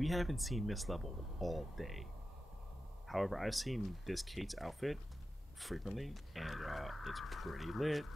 we haven't seen Miss Level all day. However, I've seen this Kate's outfit frequently, and uh, it's pretty lit.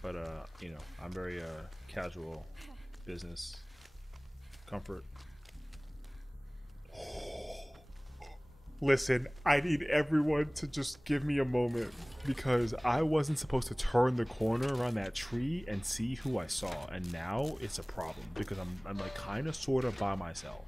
But uh, you know, I'm very uh, casual, business, comfort. Listen, I need everyone to just give me a moment because I wasn't supposed to turn the corner around that tree and see who I saw, and now it's a problem because I'm I'm like kind of sort of by myself.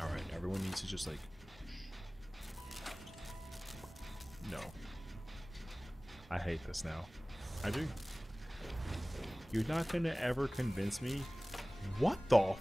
All right, everyone needs to just like no. I hate this now. I do. You're not gonna ever convince me. What the?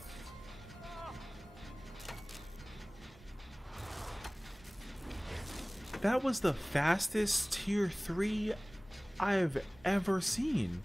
That was the fastest tier 3 I've ever seen.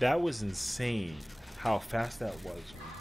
That was insane how fast that was.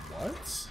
What?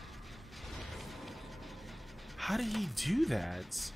How did he do that?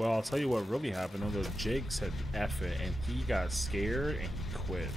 Well, I'll tell you what really happened. Although Jake said F it, and he got scared and he quit.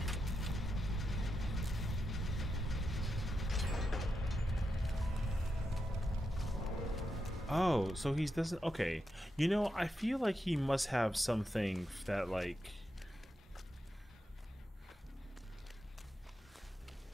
Oh, so he doesn't. Okay, you know, I feel like he must have something that like.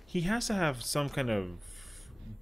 He has to have some kind of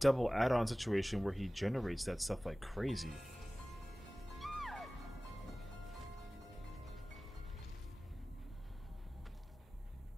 double add-on situation where he generates that stuff like crazy.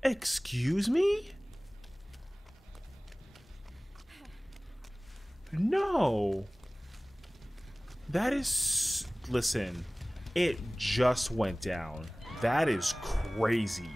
Excuse me? No. That is. Listen, it just went down. That is crazy.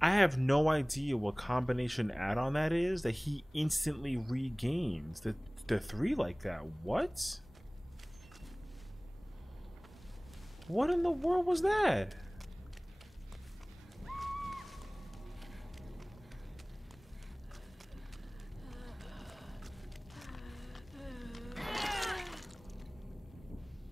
I have no idea what combination add on that is that he instantly regains the, the three like that. What? What in the world was that?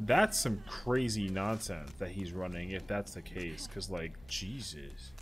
That's some crazy nonsense that he's running if that's the case. Because, like, Jesus.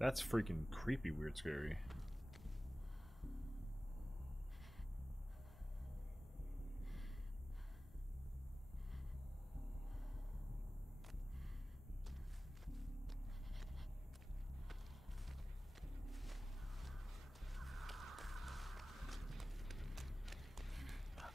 That's freaking creepy, weird, scary.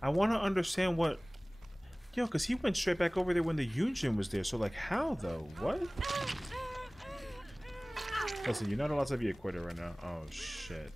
I want to understand what... Yo, because he went straight back over there when the Yunjin was there. So, like, how, though? What? Listen, you're not allowed to be a quitter right now. Oh, shit.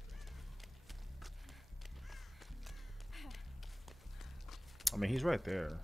I mean, he's right there.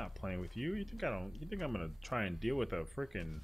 Not playing with you. You think I don't? You think I'm gonna try and deal with a freaking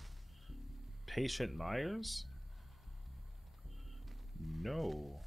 patient Myers? No.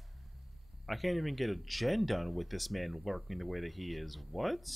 I can't even get a gen done with this man lurking the way that he is. What?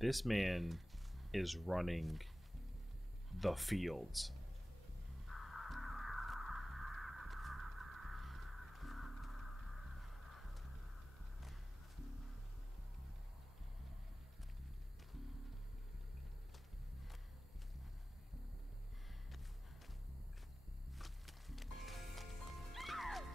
This man is running the fields.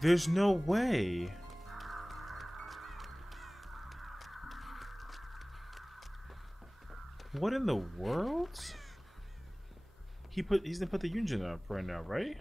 There's no way. What in the world? He put he's gonna put the engine up right now, right?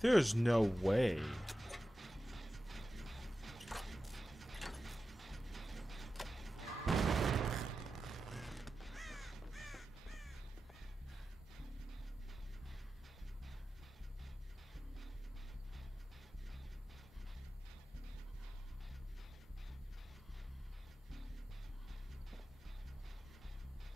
There's no way.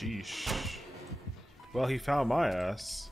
Sheesh. Well, he found my ass.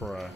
Bruh.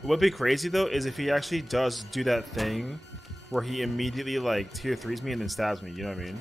What'd be crazy though is if he actually does do that thing where he immediately like tier threes me and then stabs me, you know what I mean?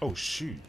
Oh shoot.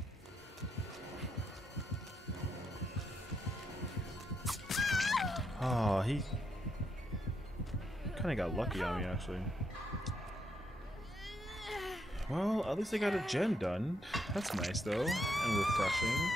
Oh, he kind of got lucky on me, actually. Well, at least I got a gen done. That's nice, though, and refreshing.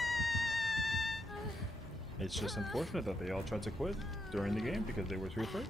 It's just unfortunate that they all tried to quit during the game because they were too afraid.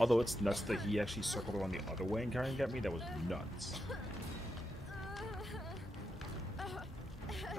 Although it's nuts that he actually circled around the other way and trying to get me. That was nuts.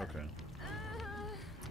Okay.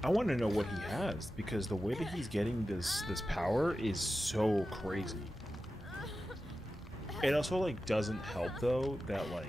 I want to know what he has because the way that he's getting this this power is so crazy. It also like doesn't help though that like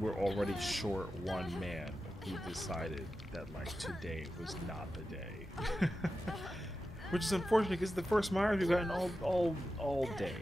we're already short one man who decided that like today was not the day. Which is unfortunate because the first Myers we've gotten all all all day.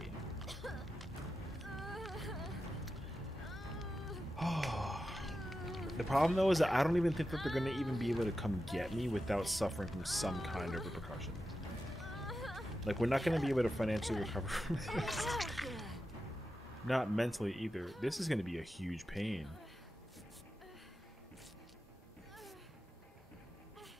The problem though is that I don't even think that they're gonna even be able to come get me without suffering from some kind of repercussion. Like we're not gonna be able to financially recover from this. Not mentally either. This is gonna be a huge pain.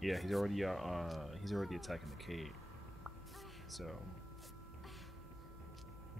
Yeah, he's already uh, uh he's already attacking the Kate. So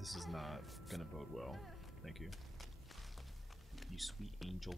this is not gonna bode well. Thank you you sweet angel.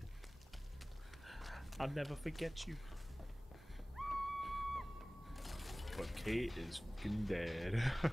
I'll never forget you. But Kate is fucking dead.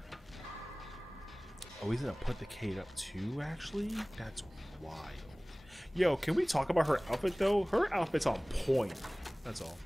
oh, he's gonna put the Kate up too, actually? That's wild. Yo, can we talk about her outfit, though? Her outfit's on point. That's all.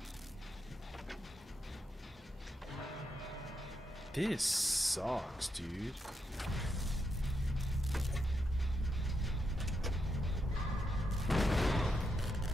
This sucks, dude.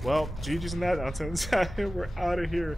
Well, GG's in that nonsense. We're out of here.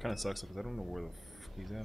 Kind of sucks because I don't know where the f he's at.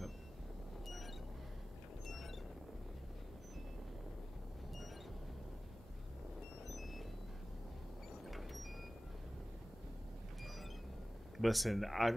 Listen, I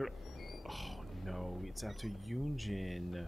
it's after Yunjin.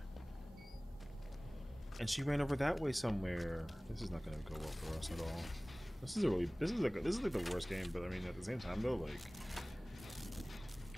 And she ran over that way somewhere. This is not gonna go well for us at all. This is a really this is like this is like the worst game, but I mean at the same time though, like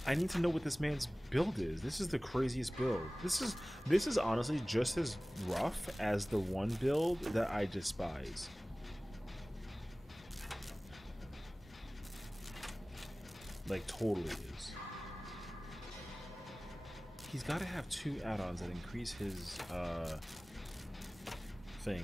I need to know what this man's build is. This is the craziest build. This is this is honestly just as rough as the one build that I despise. Like totally is. He's got to have two add-ons that increase his uh, thing.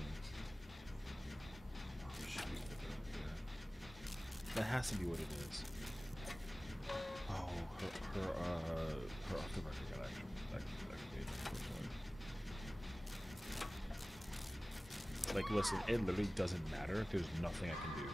That has to be what it is. Oh, her, her, uh, her got activated, Like, listen, it literally doesn't matter. There's nothing I can do.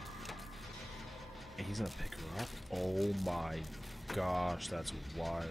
And he's gonna pick her up? Oh my gosh, that's wild.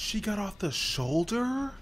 She got off the shoulder?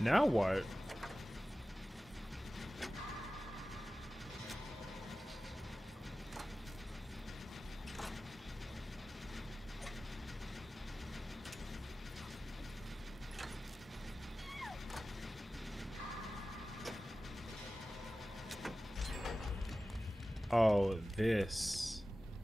Now what?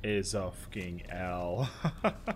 Is a fucking L.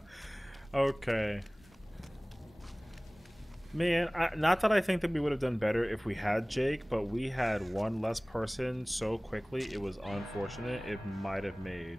okay. Man, I, not that I think that we would have done better if we had Jake, but we had one less person so quickly, it was unfortunate. It might have made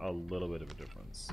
a little bit of a difference.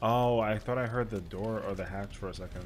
Oh, I thought I heard the door or the hatch for a second.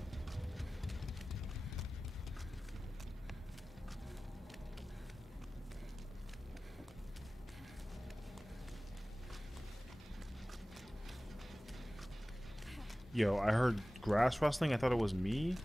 Yo, I heard grass rustling. I thought it was me.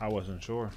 I wasn't sure.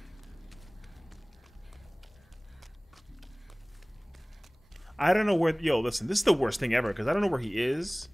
I don't know where. Yo, listen, this is the worst thing ever because I don't know where he is.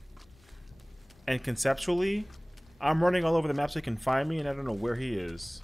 And conceptually, I'm running all over the map so he can find me, and I don't know where he is.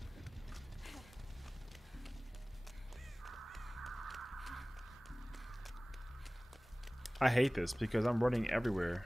I hate this because I'm running everywhere.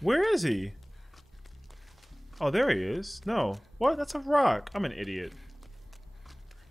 Where is he? Oh, there he is. No. What? That's a rock. I'm an idiot.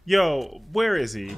Yo, where is he?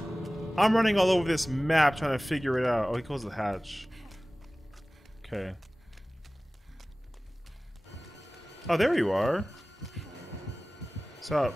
I'm running all over this map trying to figure it out. Oh, he closed the hatch. Okay. Oh, there you are. What's up?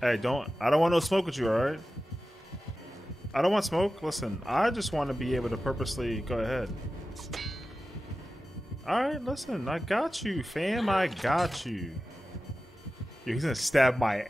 Hey, don't. I don't want no smoke with you, alright? I don't want smoke. Listen, I just want to be able to purposely go ahead. Alright, listen. I got you, fam. I got you. Yo, he's gonna stab my...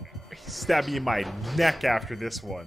Stab me in my neck after this one.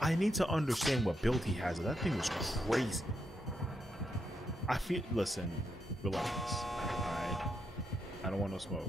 I need to understand what build he has. That thing was crazy. I feel... Listen. Relax. Alright? I don't want no smoke.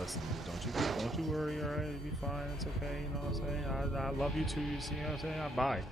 listen, don't you don't you worry, alright, it'll be fine, it's okay, you know what I'm saying? I, I love you too, you see what I'm saying? I Bye.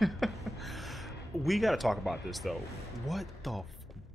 we gotta talk about this though. What the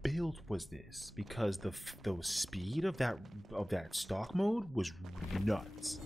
build was this? Because the the speed of that of that stalk mode was nuts.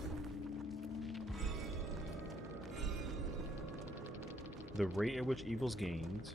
The rate at which evils gained.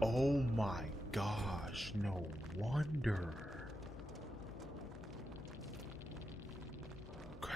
Oh my gosh, no wonder.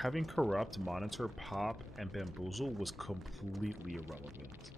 Having corrupt monitor pop and bamboozle was completely irrelevant.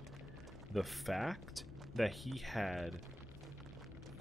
The fact that he had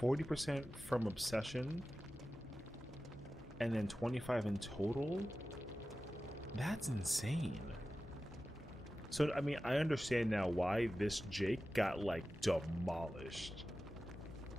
40% from obsession and then 25 in total that's insane so i mean i understand now why this jake got like demolished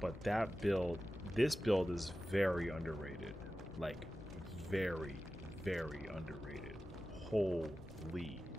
but that build this build is very underrated like very very underrated. Holy